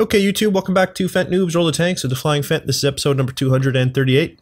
Okay, YouTube, welcome back to Phent Noobs World of Tanks with the Flying Phent. This is episode number 238.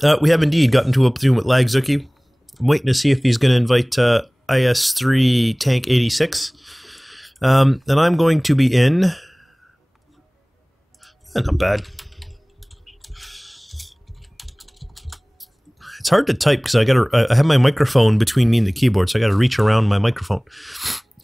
Uh, we have indeed gotten to a platoon with Lagzuki. I'm waiting to see if he's going to invite uh, IS-3 Tank 86. Um, and I'm going to be in... Eh, not bad. It's hard to type because I got I have my microphone between me and the keyboard, so I got to reach around my microphone.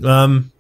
Um,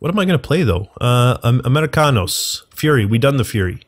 what am I going to play though? Uh, Americanos, Fury. We done the Fury.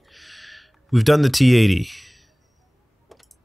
We've done the T80.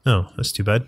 Oh, that's too bad.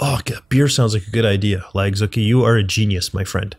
Oh, beer sounds like a good idea. Lagzuki, you are a genius, my friend.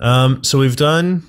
Um, so we've done...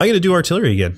I'm going to do artillery again.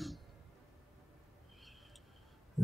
Uh,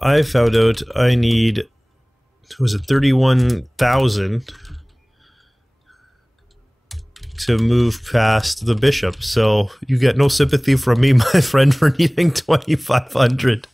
I found out I need... Was it 31,000 to move past the bishop. So you get no sympathy from me, my friend, for needing 2,500.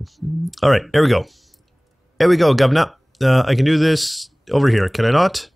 All right, here we go. There we go, governor. Uh, I can do this over here, can I not?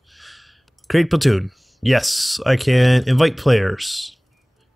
Create platoon. Yes, I can invite players.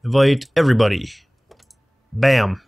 Invite everybody. Bam.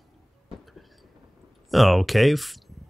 Oh, okay.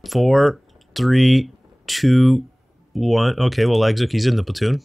Four, three, two, one. Okay, well, Lagzuki's in the platoon.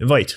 Invite.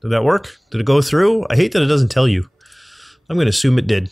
Did that work? Did it go through? I hate that it doesn't tell you. I'm going to assume it did.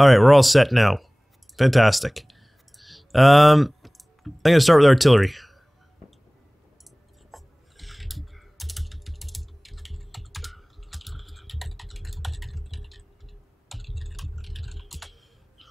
All right, we're all set now. Fantastic. Um, I'm going to start with artillery.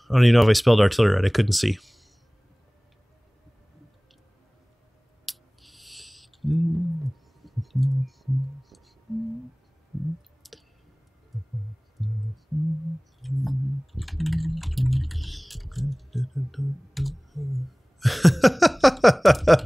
I don't even know if I spelled artillery right. I couldn't see.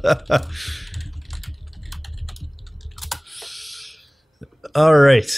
All right.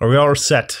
Are we all set?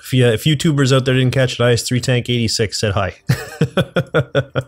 If, you, if YouTubers out there didn't catch it, IS3 Tank 86 said hi.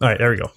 All right, there we go.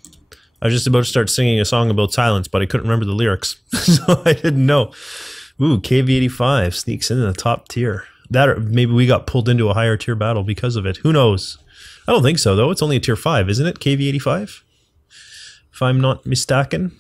I was just about to start singing a song about silence, but I couldn't remember the lyrics, so I didn't know. Ooh, KV-85 sneaks in the top tier. That or maybe we got pulled into a higher tier battle because of it. Who knows? I don't think so, though. It's only a tier 5, isn't it? KV-85? If I'm not mistaken.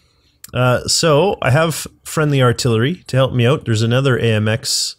Uh, so, I have friendly artillery to help me out. There's another AMX,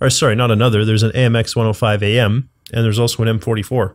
or sorry, not another. There's an AMX 105 AM, and there's also an M44.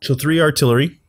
So, three artillery.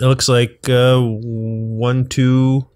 It looks like uh, one, two.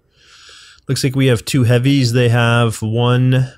Looks like we have two heavies. They have one,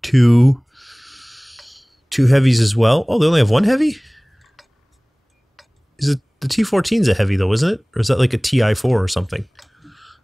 two, two heavies as well. Oh, they only have one heavy. Is it the T14's a heavy though, isn't it? Or is that like a TI4 or something?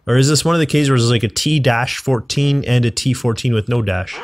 Or is this one of the cases where it's like a T dash 14 and a T14 with no dash?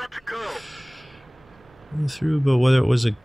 Through, but whether it was a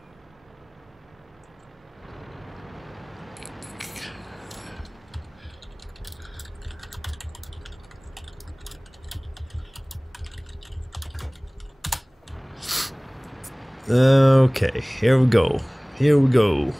Okay, here we go. Here we go.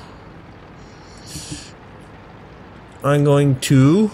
I'm going to...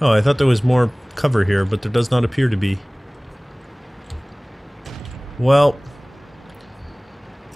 Oh, I thought there was more cover here, but there does not appear to be. Well,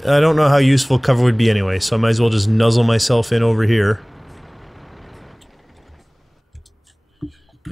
I don't know how useful cover would be anyway, so I might as well just nuzzle myself in over here.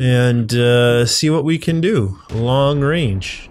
And uh, see what we can do. Long range.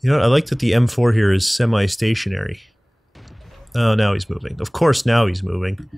You know? I like that the M4 here is semi-stationary. Oh, now he's moving. Of course now he's moving.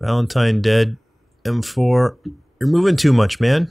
Valentine dead. M4. You're moving too much, man.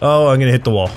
Oh, I'm gonna hit the wall.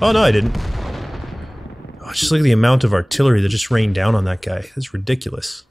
Oh, no, I didn't. Oh, just look at the amount of artillery that just rained down on that guy. That's ridiculous.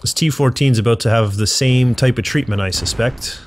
This T-14 is about to have the same type of treatment, I suspect.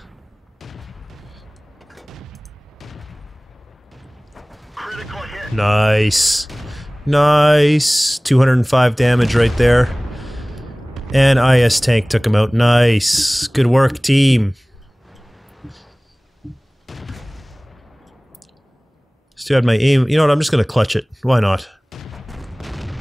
Nice. Nice. 205 damage right there. And IS tank took him out. Nice. Good work, team. Still had my aim. You know what? I'm just going to clutch it. Why not?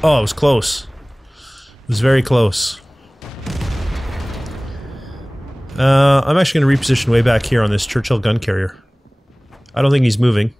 Oh, it was close. It was very close. Uh, I'm actually going to reposition way back here on this Churchill gun carrier. I don't think he's moving.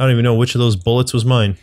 I don't even know which of those bullets was mine.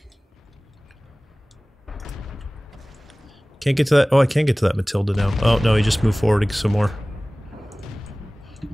Can't get to that. Oh, I can't get to that Matilda now. Oh, no, he just moved forward some more.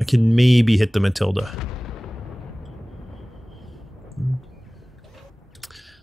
I can maybe hit the Matilda.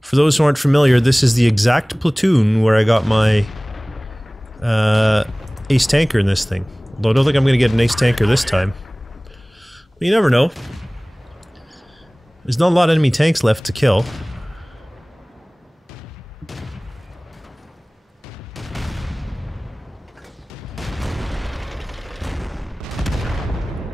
For those who aren't familiar, this is the exact platoon where I got my uh, ace tanker in this thing. Although I don't think I'm going to get an ace tanker this time. But you never know. There's not a lot of enemy tanks left to kill.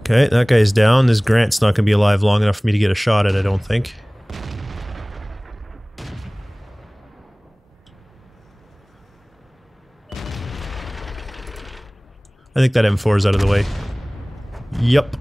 Okay, that guy's down. This Grant's not going to be alive long enough for me to get a shot at, I don't think. I think that M4 is out of the way. Yup.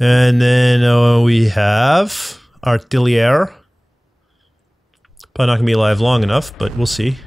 And then uh, we have Artillery. Probably not going to be alive long enough, but we'll see.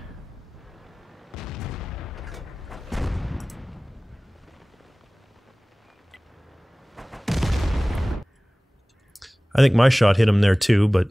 I think my shot hit him there too, but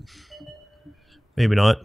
maybe not.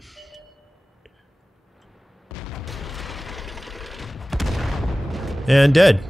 And dead.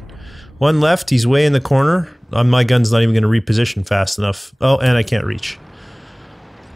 One left, he's way in the corner. Uh, my gun's not even going to reposition fast enough. Oh, and I can't reach.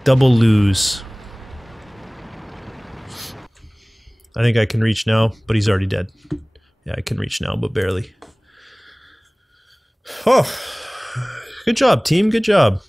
Double lose. I think I can reach now, but he's already dead. Yeah, I can reach now, but barely. Oh, good job, team. Good job.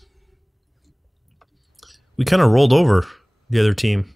We kind of rolled over the other team.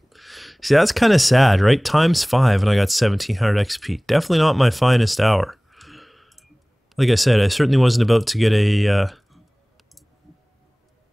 See, that's kind of sad, right? Times five, and I got 1700 XP. Definitely not my finest hour. Like I said, I certainly wasn't about to get a uh,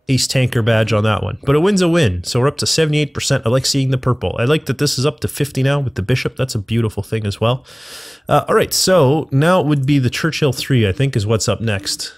ace tanker badge on that one. But a win's a win, so we're up to 78%. I like seeing the purple. I like that this is up to 50 now with the bishop. That's a beautiful thing as well. Uh, all right, so now it would be the Churchill 3, I think, is what's up next.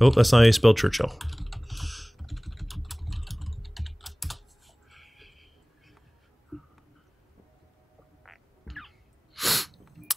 Oh, that's not how you spell Churchill.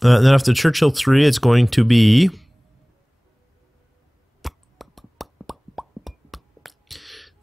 Uh, then after Churchill 3, it's going to be...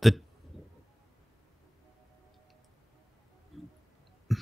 The...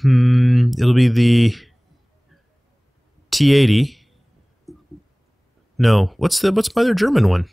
Hmm, it'll be the T80. No, what's the what's my other German one?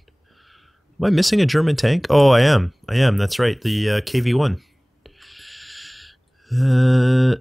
Am I missing a German tank? Oh, I am. I am. That's right. The uh, KV-1. Uh,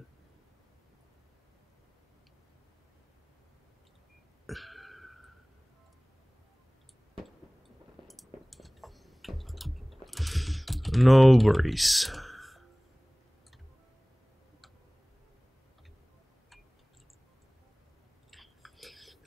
No worries.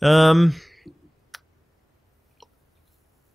Um.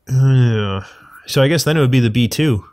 Uh, so I guess then it would be the B2.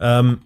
Um,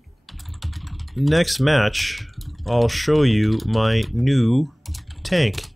next match, I'll show you my new tank.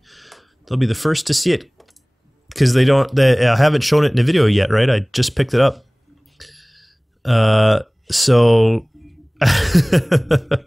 They'll be the first to see it because they don't. They I haven't shown it in a video yet, right? I just picked it up. Uh, so that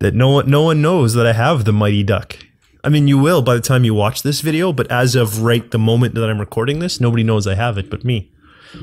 no one no one knows that I have the Mighty Duck. I mean, you will by the time you watch this video, but as of right the moment that I'm recording this, nobody knows I have it but me.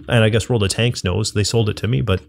And I guess World of Tanks knows. They sold it to me, but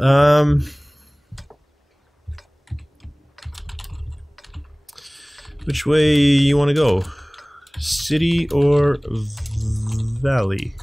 um Which way you want to go? City or valley?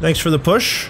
Thanks for the push.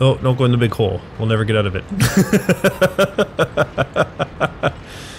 Oh, don't go in the big hole. We'll never get out of it.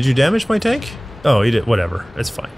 Did you damage my tank? Oh, you did. Whatever. It's fine.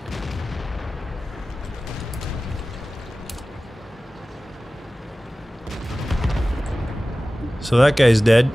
So that guy's dead.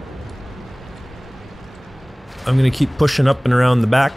I'm gonna keep pushing up and around the back.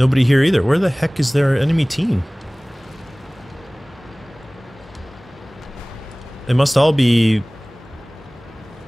Nobody here either. Where the heck is their enemy team? They must all be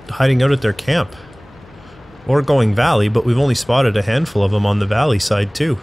hiding out at their camp. Or going valley, but we've only spotted a handful of them on the valley side too.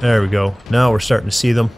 There we go. Now we're starting to see them.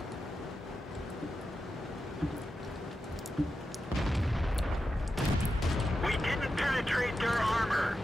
We didn't penetrate their armor.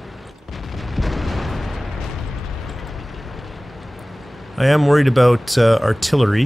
I am worried about uh, artillery,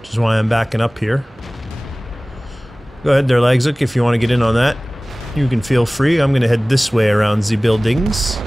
which is why I'm backing up here. Go ahead there, Lagzuk, if you want to get in on that. You can feel free. I'm going to head this way around the buildings.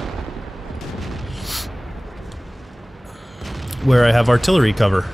Where I have artillery cover.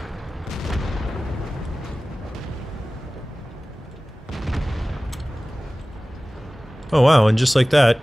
Oh wow, and just like that,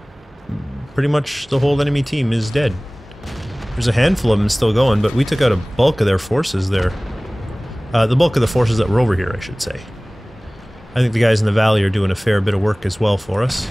pretty much the whole enemy team is dead. There's a handful of them still going, but we took out a bulk of their forces there. Uh, the bulk of the forces that were over here, I should say. I think the guys in the valley are doing a fair bit of work as well for us.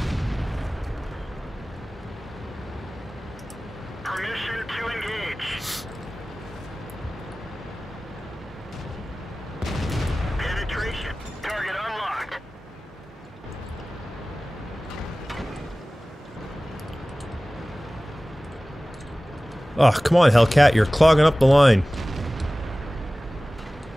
Oh, come on, Hellcat, you're clogging up the line.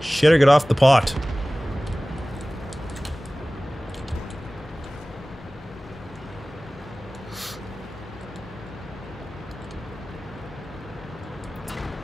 Shit or get off the pot.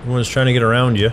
Everyone's trying to get around you.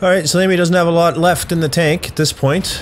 Alright, so Amy doesn't have a lot left in the tank at this point.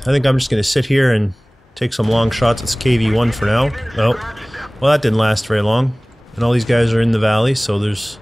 I think I'm just going to sit here and take some long shots at KV-1 for now. Oh, Well, that didn't last very long. And all these guys are in the valley, so there's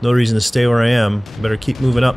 no reason to stay where I am. Better keep moving up.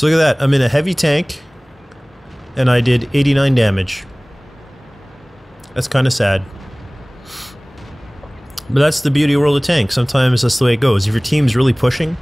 So look at that. I'm in a heavy tank, and I did 89 damage. That's kind of sad. But that's the beauty of World of Tanks. Sometimes that's the way it goes. If your team's really pushing,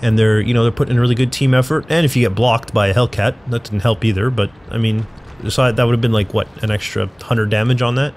and they're, you know, they're putting in a really good team effort, and if you get blocked by a Hellcat, that didn't help either, but, I mean, so that would have been like, what, an extra 100 damage on that?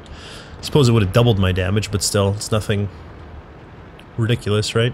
I suppose it would have doubled my damage, but still, it's nothing ridiculous, right?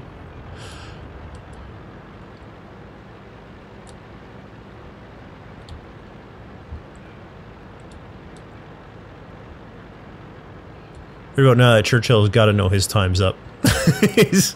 About now that Churchill's got to know his time's up? He's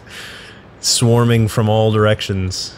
swarming from all directions.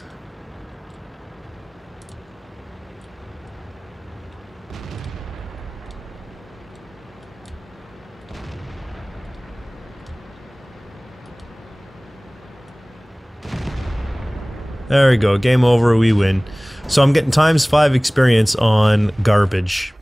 There we go. Game over. We win. So I'm getting times five experience on garbage.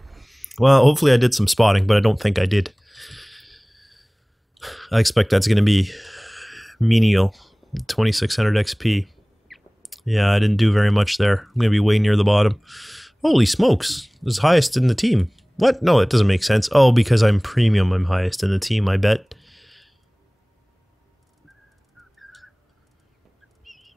Well, hopefully I did some spotting, but I don't think I did. I expect that's going to be menial. 2600 XP. Yeah, I didn't do very much there. I'm going to be way near the bottom. Holy smokes. Was highest in the team. What? No, it doesn't make sense. Oh, because I'm premium, I'm highest in the team, I bet.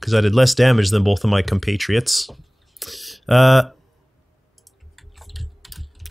Because I did less damage than both of my compatriots. Uh,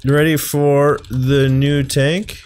ready for the new tank?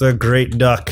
The Great Duck.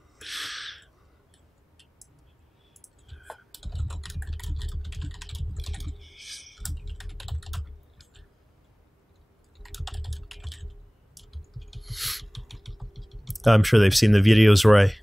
I'm sure they've seen the videos where I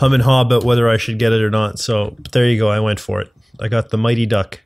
hum and haw about whether I should get it or not. So there you go. I went for it. I got the mighty duck.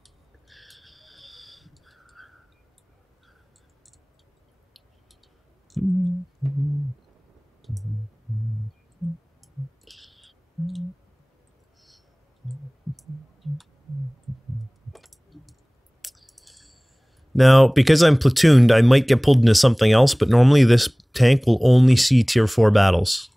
Now, because I'm platooned, I might get pulled into something else, but normally this tank will only see tier 4 battles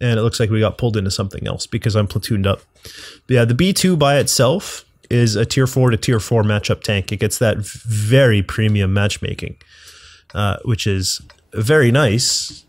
and it looks like we got pulled into something else because I'm platooned up. But yeah, the B2 by itself is a tier 4 to tier 4 matchup tank. It gets that very premium matchmaking, uh, which is very nice.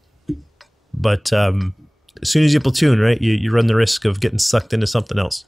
But um, as soon as you platoon, right, you, you run the risk of getting sucked into something else.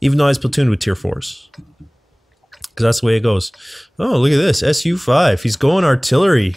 Even though I was platooned with tier 4s. Because that's the way it goes. Oh, look at this. SU5. He's going artillery.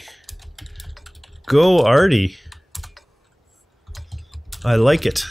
Go Artie. I like it.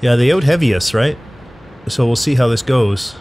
Yeah, they out heavy us, right? So we'll see how this goes.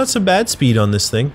not some bad speed on this thing.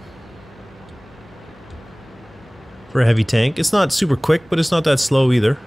For a heavy tank. It's not super quick, but it's not that slow either.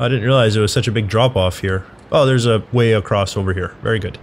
I didn't realize it was such a big drop off here. Oh, there's a way across over here. Very good.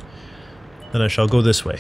Then I shall go this way.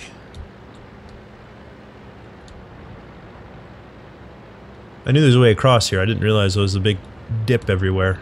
I knew there was a way across here. I didn't realize there was a big dip everywhere.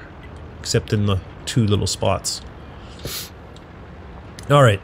Except in the two little spots. Alright.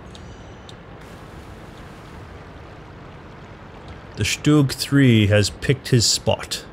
The Stug 3 has picked his spot.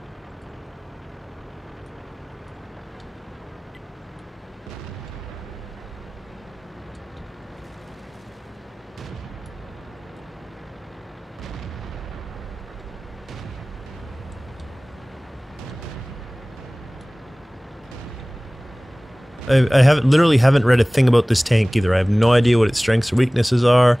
I, I haven't literally haven't read a thing about this tank either. I have no idea what its strengths or weaknesses are.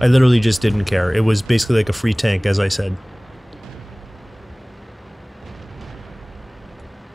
I literally just didn't care. It was basically like a free tank, as I said.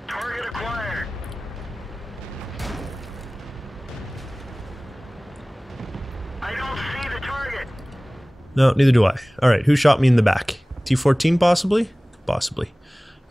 Target acquired. I don't see the target. No, neither do I. Alright, who shot me in the back? T-14 possibly? Possibly.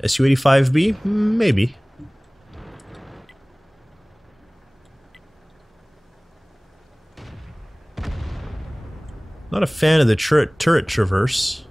Su-85B? Maybe. Not a fan of the turret, turret traverse.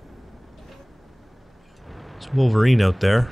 It's Wolverine out there.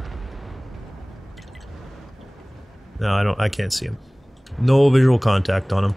No, I don't. I can't see him. No visual contact on him.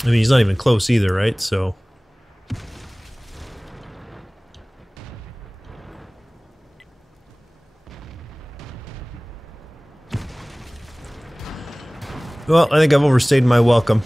I mean, he's not even close either, right? So. Well, I think I've overstayed my welcome.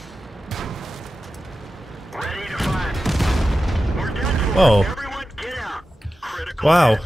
Oh. Wow.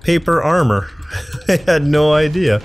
Paper armor. I had no idea.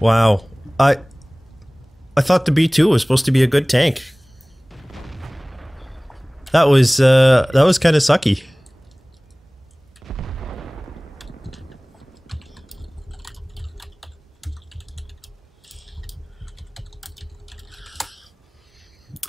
Wow. I I thought the B2 was supposed to be a good tank. That was uh that was kind of sucky.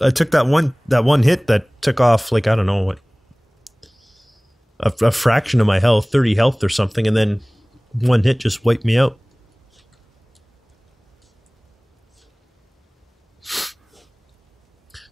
I took that one that one hit that took off like I don't know what a, a fraction of my health, 30 health or something, and then one hit just wiped me out.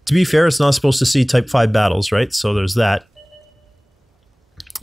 To be fair, it's not supposed to see Type 5 battles, right? So there's that.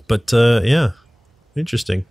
But, uh, yeah. Interesting.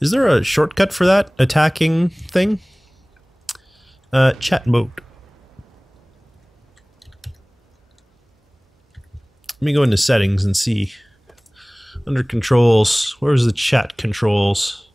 Is there a shortcut for that attacking thing? Uh, chat mode. Let me go into settings and see. Under controls, where's the chat controls?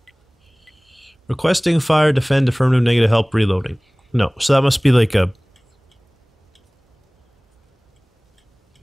Requesting fire, defend, affirmative, negative, help, reloading. No, so that must be like a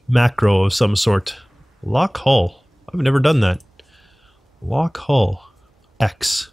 macro of some sort. Lock hull. I've never done that. Lock hull. X.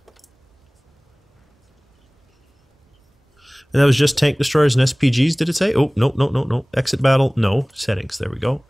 And that was just tank destroyers and SPGs, did it say? Oh, no, no, no, no. Exit battle, no. Settings, there we go.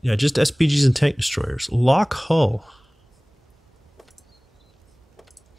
Yeah, just SPGs and tank destroyers. Lock hull.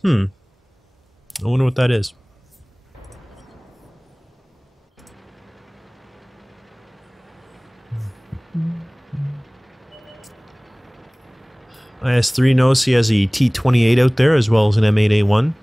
Hmm. I wonder what that is. IS-3 knows he has a T-28 out there as well as an M8A1.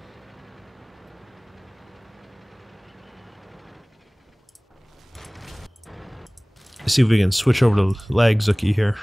Let's see if we can switch over to Lagzuki here.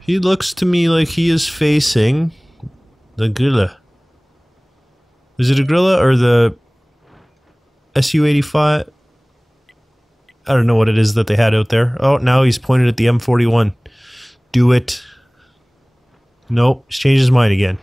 He looks to me like he is facing the Grilla. Is it a Grilla or the Su-85? I don't know what it is that they had out there. Oh, now he's pointed at the M41. Do it. Nope, he's changed his mind again.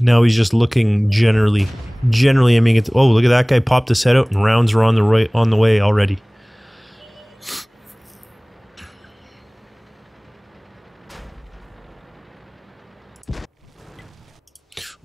Now he's just looking generally, generally at. The, oh, look at that guy! Popped his head out, and rounds are on the right on the way already.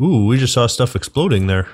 Ooh, we just saw stuff exploding there.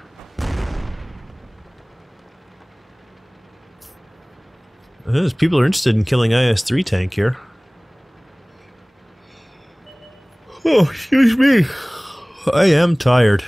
People are interested in killing IS-3 tank here. Oh, excuse me. I am tired.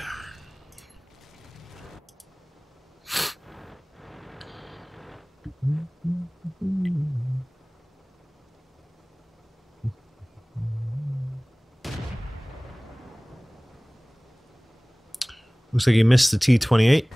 Looks like he missed the T-28.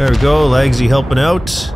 There we go, Lagsy helping out,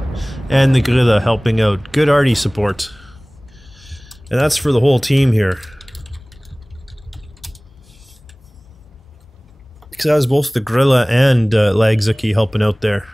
and the Grilla helping out. Good arty support. And that's for the whole team here. Because that was both the Grilla and uh, helping out there.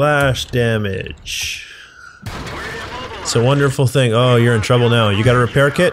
Splash damage. It's a wonderful thing. Oh, you're in trouble now. You got a repair kit?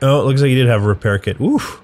Oh, it looks like you did have a repair kit. Oof.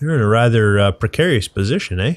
You're in a rather uh, precarious position, eh?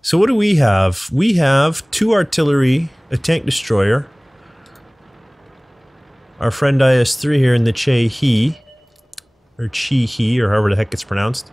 So what do we have? We have two artillery, a tank destroyer, our friend IS-3 here in the Che He, or Chi He, or however the heck it's pronounced,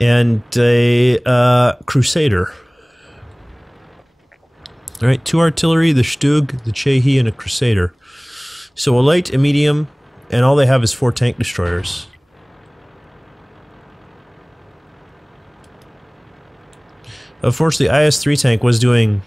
and a uh, Crusader. Alright, two artillery, the Stug, the Che He, and a Crusader. So a light, a medium, and all they have is four tank destroyers. Unfortunately, IS-3 tank was doing,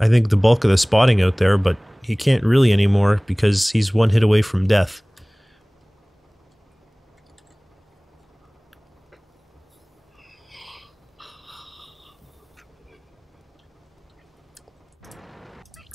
I think, the bulk of the spotting out there, but he can't really anymore because he's one hit away from death.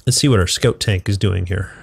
Let's see what our scout tank is doing here.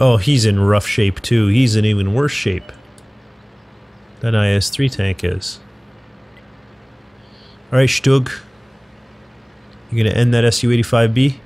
Oh, he's in rough shape too. He's in even worse shape than IS-3 tank is. Alright, Stug. You gonna end that Su-85B?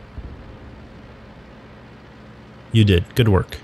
You did. Good work.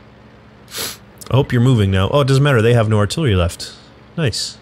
I hope you're moving now. Oh, it doesn't matter. They have no artillery left. Nice.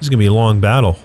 This is going to be a long battle.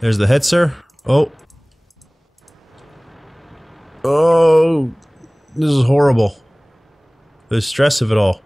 There's the Hetzer. sir. Oh. This is horrible. The stress of it all.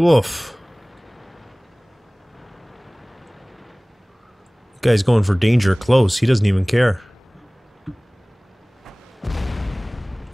Woof. Guy's going for danger close. He doesn't even care.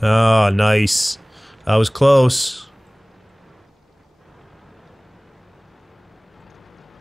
Ah, nice. I was close.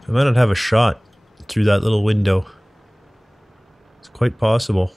I might not have a shot through that little window. It's quite possible.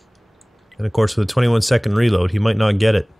And of course, with a 21 second reload, he might not get it.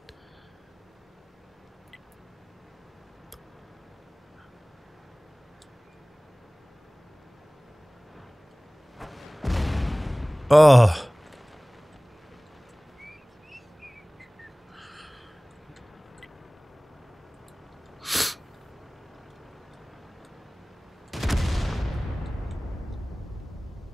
Oh.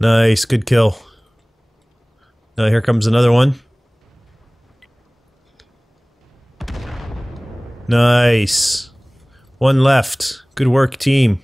Nice, good kill. Now here comes another one. Nice. One left. Good work, team.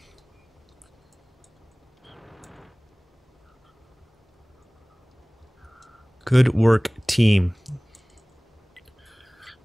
Good work, team.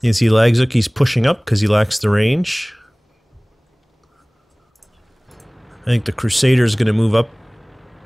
You can see Lagzuk, he's pushing up because he lacks the range. I think the Crusader's going to move up.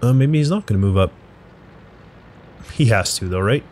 Uh, maybe he's not going to move up. He has to, though, right?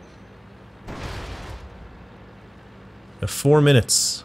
four minutes.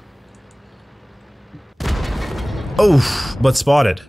Oh, but spotted.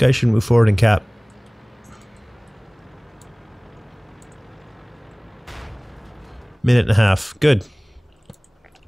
Guy should move forward and cap. Minute and a half. Good.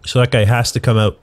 So that guy has to come out.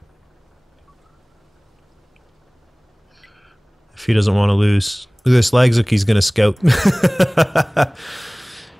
If he doesn't want to lose. Look at this Lagzuk, he's going to scout.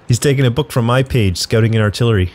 he's taking a book from my page, Scouting in Artillery.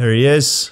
There he is.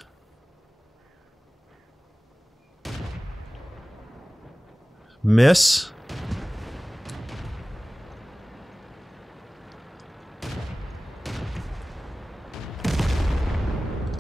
Miss.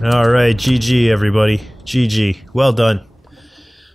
All right, GG everybody. GG. Well done.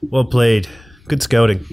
Well played. Good scouting.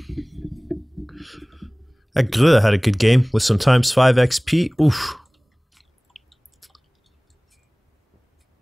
That had a good game with some times 5 XP. Oof.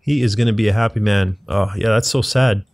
He is going to be a happy man. Oh, yeah, that's so sad.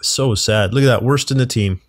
So sad. Look at that. Worst in the team.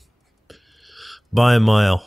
By a mile.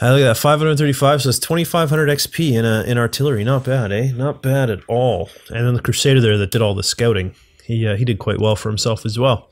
Uh, look at that. 535, so that's 2500 XP in, a, in artillery. Not bad, eh? Not bad at all. And then the Crusader there that did all the scouting. He, uh, he did quite well for himself as well.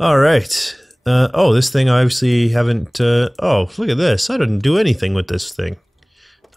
All right. Uh, oh, this thing I obviously haven't... Uh, oh, look at this. I didn't do anything with this thing.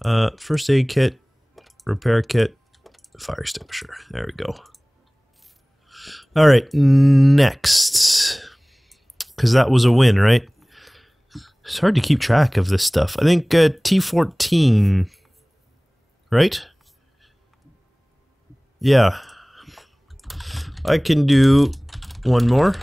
Uh, first aid kit, repair kit, fire extinguisher. There we go. All right, next. Because that was a win, right? It's hard to keep track of this stuff. I think uh, T14, right? Yeah. I can do one more.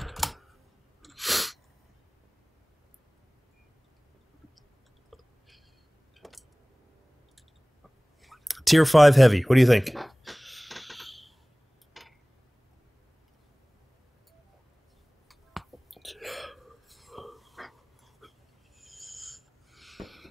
Tier 5 heavy. What do you think?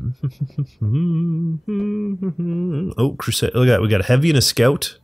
oh, crusade! Look at that. We got a heavy and a scout.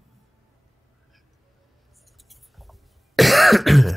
uh,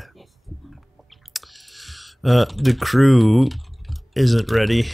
the crew isn't ready.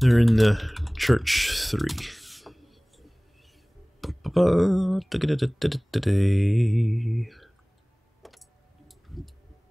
They're in the Churchill III.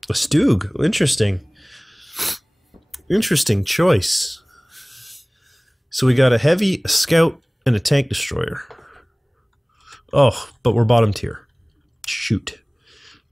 A Stug. Interesting. Interesting choice. So we got a heavy, a scout, and a tank destroyer. Oh, but we're bottom tier. Shoot.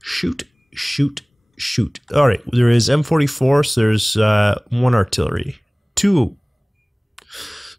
Shoot, shoot, shoot. All right, there is M44, so there's uh, one artillery. Two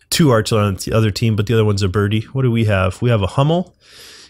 two artillery on the other team, but the other one's a birdie. What do we have? We have a Hummel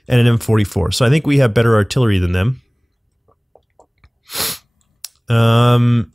and an M44. So I think we have better artillery than them. Um,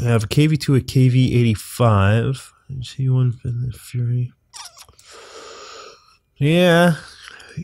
I have a KV2, a KV85. T1 for the Fury. Yeah,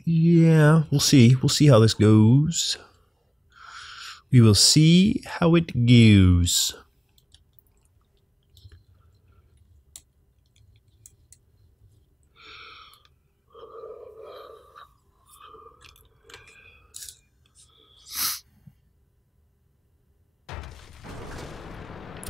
yeah. We'll see. We'll see how this goes. We will see how it goes.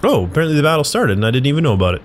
Oh, apparently the battle started and I didn't even know about it.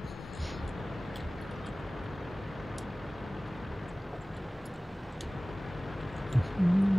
Hmm.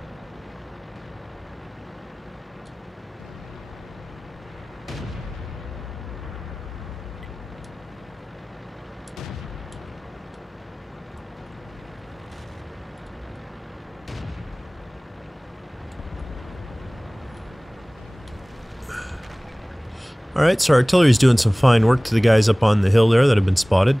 Alright, so artillery is doing some fine work to the guys up on the hill there that have been spotted.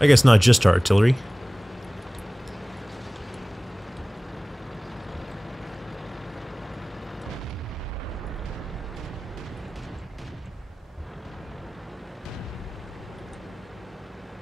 I guess not just our artillery.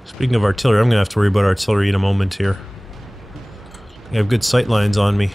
Speaking of artillery, I'm going to have to worry about artillery in a moment here. I have good sight lines on me.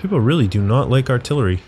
People really do not like artillery.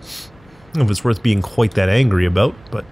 I don't know if it's worth being quite that angry about, but...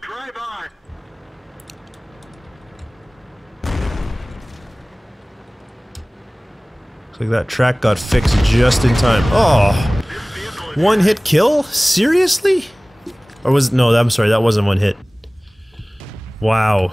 Drive on. Looks like that track got fixed just in time. Oh! One hit kill? Seriously? Or was no, I'm sorry, that wasn't one hit. Wow.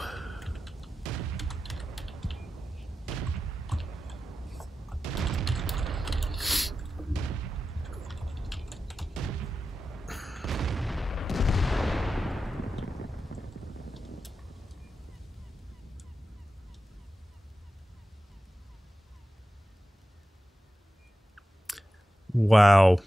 Wow.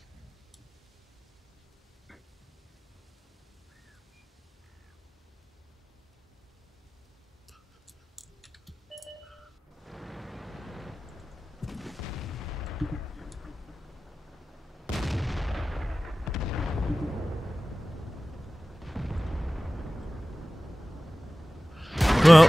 Well.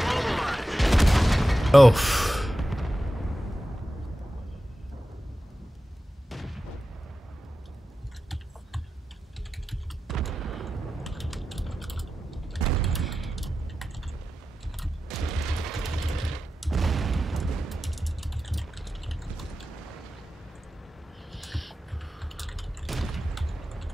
Oh.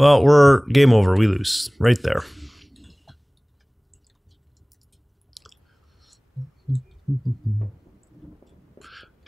Well, we're game over. We lose right there.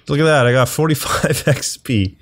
Look at that. I got 45 XP.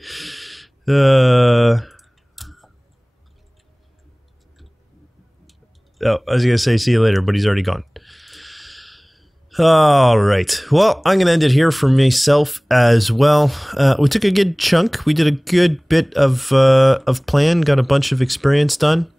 Uh, oh, I was going to say see you later, but he's already gone. All right. Well, I'm going to end it here for myself as well. Uh, we took a good chunk. We did a good bit of uh, of plan. Got a bunch of experience done.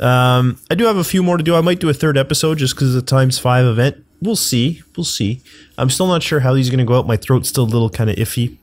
Um, I do have a few more to do. I might do a third episode just because of the times five event. We'll see. We'll see. I'm still not sure how these are going to go out. My throat's still a little kind of iffy.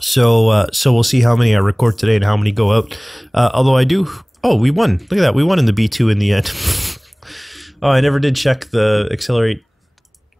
So uh, so we'll see how many I record today and how many go out. Uh, although I do. Oh, we won. Look at that. We won in the B2 in the end. oh, I never did check the accelerate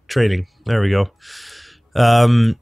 trading. There we go. Um,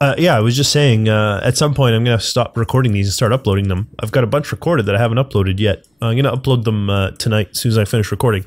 uh, yeah, I was just saying. Uh, at some point, I'm gonna stop recording these and start uploading them. I've got a bunch recorded that I haven't uploaded yet. I'm gonna upload them uh, tonight as soon as I finish recording.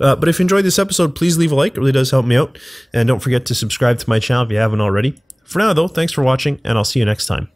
Uh, but if you enjoyed this episode, please leave a like. It really does help me out. And don't forget to subscribe to my channel if you haven't already. For now, though, thanks for watching, and I'll see you next time.